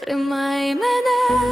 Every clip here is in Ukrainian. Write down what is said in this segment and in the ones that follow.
Тримай мене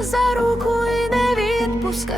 за руку і не відпускай.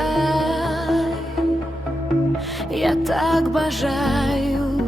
Я так бажаю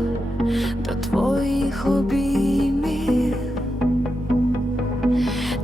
до твоїх обіймів.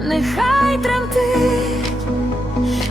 Нехай тремтить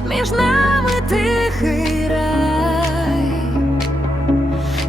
між нами тихий рай,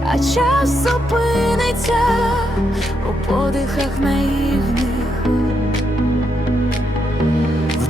а час зупиниться у подихах наївних.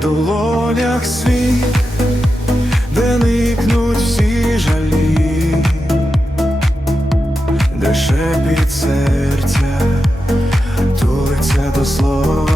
Долонях світ, де никнуть всі жалі, де шепіт серця тулиться до слова,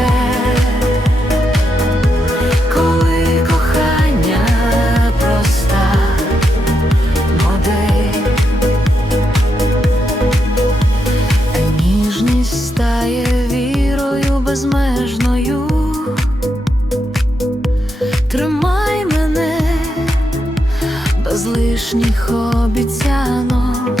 без лишніх обіцянок.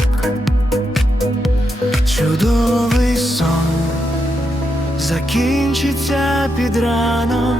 чудовий сон закінчиться під ранок,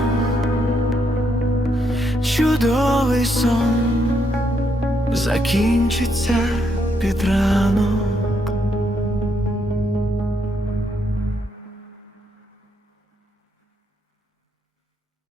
чудовий сон закінчиться під раном.